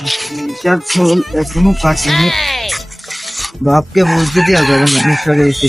এটার ফল এখনও কাটেনি বাপকে বুঝতে দেওয়া যাবে না মিশরে এসে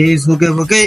এই ঝুঁকে ফুকে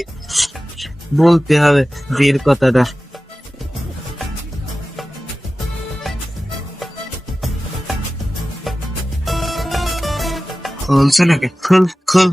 বলতে হবে বিয়ের কথাটা খুলছে নাকি খুল খুল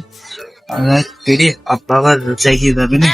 রাত পেরে আপা আবার চাইয়ে যাবে না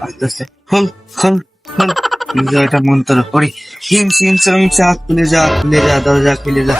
আস্তে আস্তে খুল খুল খুল মন্ত্র পড়ি হিম সিম খুলে যা খুলে যা দরজা খুলে যা।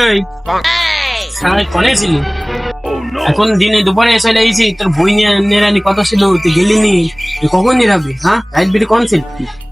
এই সারা কনে এখন দিনে দুপুরে এসে লাগছি তোর বই নেরানি কত ছিল তুই গেলি নি? কখন নিরাবি হ্যাঁ? রাত বেরি কোন ছিল?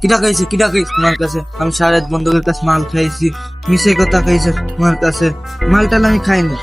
কিটা খাইছি কিটা খাইছি তোমার কাছে? আমি সারা বন্ধুদের কাছে মাল খাইছি মিশে কথা খাইছে তোমার কাছে। মালটা আমি খাইনি।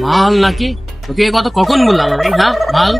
মাল নাকি? তোকে এ কথা কখন বললাম আমি হ্যাঁ? মাল?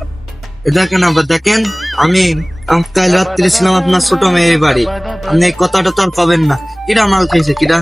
এ দেখেন আবার দেখেন আমি কাল রাত্রে ছিলাম আপনার ছোট মেয়ের বাড়ি। আপনি এই কথাটা তো আর পাবেন না। কিরা মাল খাইছে কিরা?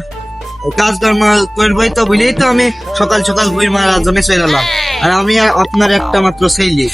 কাজ মাল করবই তো বুঝলেই তো আমি সকাল সকাল বই মারা জমে চলে এলাম আর আমি আপনার একটা মাত্র সেইলি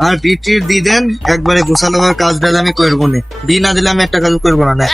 আর বিটির দি দেন একবারে গোছালো ভাবে কাজ ডাল আমি করব না। দি না দিলে আমি একটা কাজ করব না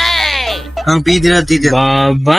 আমি বি দিলা দি দেন বাবা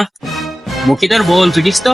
মুখি তোর বল ফিটিস তো?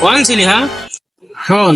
কোন ছিলি হ্যাঁ? শোন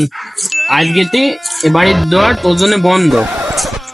আজকেতে এ বাড়ির দোয়ার তোর জন্য বন্ধ।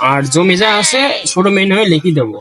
আর জমি যা আছে, ছোট মেয়ে হয়ে লিখি দেবো।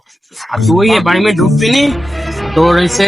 আর তুই বাড়ি মেয়ে ঢুকবি নি, তোর হয়েছে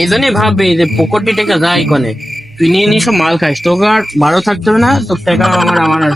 এই জন্যই ভাববে যে পকটি টেকা যায় কনে। তুই নিয়ে নিয়ে সব মাল খাইস। তোকে আর বারো থাকতে হবে না, তোর টাকা আমার আমার আর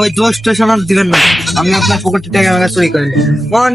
ওই দোষ টোষ আমার দিবেন না। আমি আপনার পকেটে টাকা আমাকে চুরি করি মন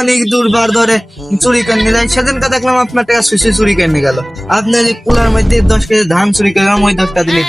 অনেক দুর্বার ধরে চুরি করে নিয়ে সেদিনকে দেখলাম আপনার টাকা চুরি করে নিয়ে গেল। আপনি যে কুলার মধ্যে দশ কেজি ধান চুরি করলাম, ওই দশটা দিলে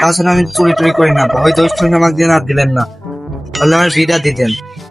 তাছাড়া আমি চুরি টুরি করি না। ওই দশ টোষ আমাকে আর দিলেন না। তাহলে আমার বিটা দিতেন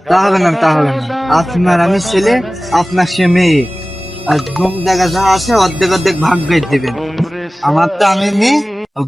তা হবে না, তা হবে না। আপনার আমি ছেলে, আপনার সে মেয়ে। আর দম জায়গা যা আছে, অর্ধেক অর্ধেক ভাগ করে দিবেন। আমার তো আমি নেই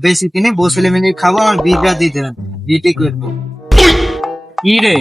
বেশি কিনে বসলে মিনিট খাব আমার বিটা দিয়ে দেবেন। বিটি করব। কি রে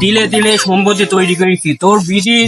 তিলে তিলে সম্পত্তি তৈরি করেছি। তোর বিধি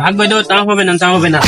ভাগবে তা হবে না তা হবে না।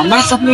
আমার স্বপ্নে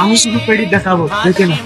আমি শুধু পেড়ি দেখাবো দেখে না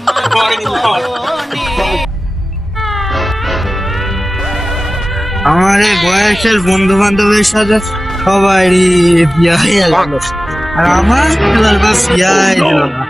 আমার এই বয়সের বন্ধু বান্ধবের সাথে সবারই বিয়ে হয়ে গেল। আর আমার ছেলের বিয়ে দিল না।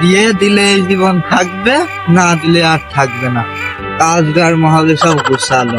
বিয়ে দিলে জীবন থাকবে না দিলে আর থাকবে না। কাজগার মহলে সব গোসালো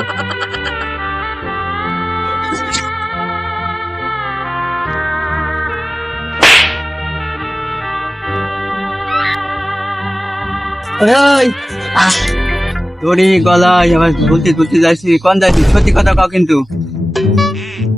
তোরই গলায় আমার বলতে বলতে যাচ্ছি কোন যাচ্ছি সত্যি কথা কও কিন্তু।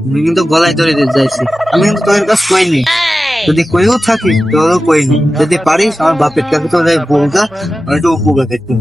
আমি কিন্তু গলায় ধরে চাইছি আমি কিন্তু তোদের কাছে কইনি। যদি কইও থাকি, তোরও কইনি। যদি পারিস, আমার বাপের কাছে তো যাই বলগা আমি একটু উপকার একটু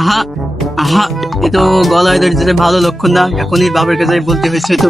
আহা আহা এ তো গলায় ভালো লক্ষণ না এখনই বাবার কাছে বলতে হয়েছে তো।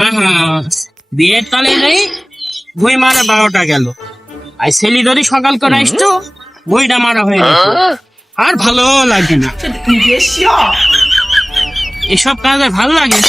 হ্যাঁ, বিয়ের তালে নেই বই মারা বারোটা গেল। আর ছেলি ধরে সকাল করে আসছো বইটা মারা হয়ে গেছে। আর ভালো লাগে না। এসব কাজ আর ভালো লাগে।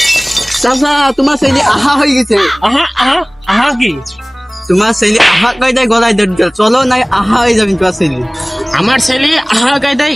চাচা তোমার ছেলে আহা হয়ে গেছে। আহা আহা আহা কি? তোমার ছেলে আহা কায়দায় গলায় ধরে গেল। চলো নাই আহা হয়ে যাবেন তোমার ছেলে আমার ছেলে আহা কায়দায়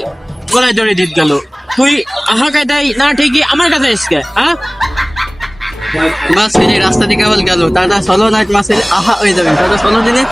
গলায় ধরে দিত গেল। তুই আহা কায়দায় না ঠিকই আমার কাছে এসকে হ্যাঁ তোমার ছেলে রাস্তা থেকে কেবল গেল। দাদা চলো নাই তোমার ছেলে আহা হয়ে যাবেন দাদা চলো দিনে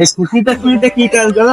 এই স্কুটিটা খুলতে কি কাজ গেল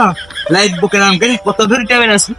লাইট বুকে নাম করে কত দূর যাবেন আছে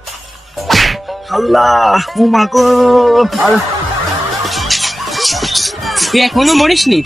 আল্লাহ ও গো। তুই এখনও মরিস নি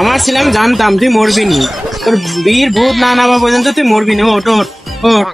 আমার ছেলে আমি জানতাম তুই মরবি নি। তোর বিয়ের ভূত না নামা পর্যন্ত তুই মরবি না। ওট ওট ওট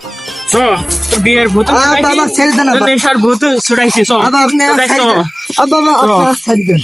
বিয়ের ভূত বাবা, ছেড়ে দে নেশার ভূত ছুটাইছি চ। আপনি। দেন। বাবা আপনার ছাড়ি দেন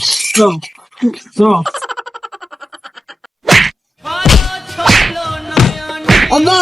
আব্বা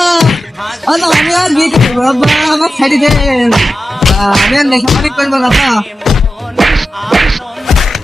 আমি আর বিয়ে করব আব্বা আমার ছাড়ি দেন আ, আমি আর নেশাপানি করব না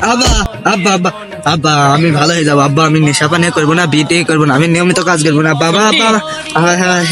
আব্বা আব্বা আব্বা আব্বা আমি ভালো হয়ে যাব আব্বা আমি নেশা পানি করব না বিয়ে করব না আমি নিয়মিত কাজ করব না বাবা আব্বা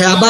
আব্বা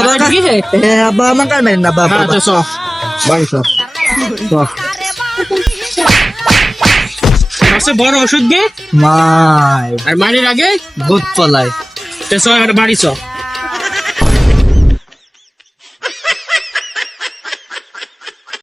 আব্বা আমার কার মেরেন না বাবা বাড়ি সব সবচেয়ে বড় ওষুধ গে মাই আর মারির আগে ভূত পলায় তো চ, বাড়ি চ।